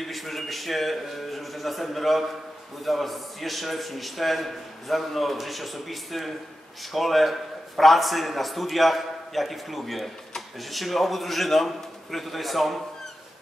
Chcielibyśmy, żebyście, e, żeby ten następny rok był dla Was jeszcze lepszy niż ten, zarówno w życiu osobistym, w szkole, w pracy, na studiach, jak i w klubie. Życzymy obu drużynom, które tutaj są,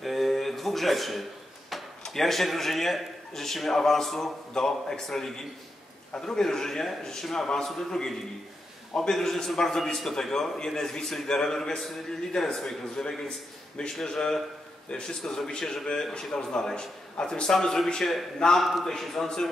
e, dwóch rzeczy. Pierwszej drużynie życzymy awansu do Ekstraligi, a drugiej drużynie życzymy awansu do drugiej ligi. Obie drużyny są bardzo blisko tego. Jedna jest wiceliderem, druga jest liderem swoich rozgrywek, więc myślę, że wszystko zrobicie, żeby się tam znaleźć. A tym samym zrobicie nam tutaj siedzącym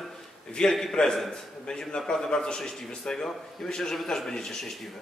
wielki prezent. Będziemy naprawdę bardzo szczęśliwi z tego i myślę, że Wy też będziecie szczęśliwi.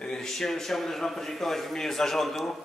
Chcia- Chciałbym też Wam podziękować w imieniu zarządu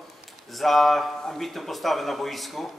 za ambitną postawę na boisku.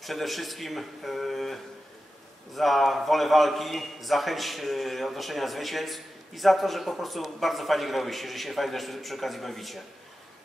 Przede wszystkim yy, za wolę walki, za chęć odnoszenia zwycięstw i za to, że po prostu bardzo fajnie grałyście, że się fajnie też przy okazji bawicie.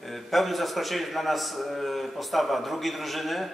Yy, Pełnym zaskoczeniem dla nas yy, postawa drugiej drużyny.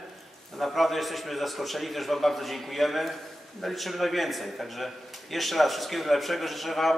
Naprawdę jesteśmy zaskoczeni, też Wam bardzo dziękujemy. No, liczymy na więcej. Także jeszcze raz wszystkiego najlepszego. Życzę Wam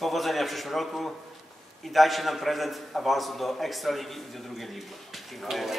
powodzenia w przyszłym roku i dajcie nam prezent awansu do Ekstraligi i do drugiej ligi. Dziękuję.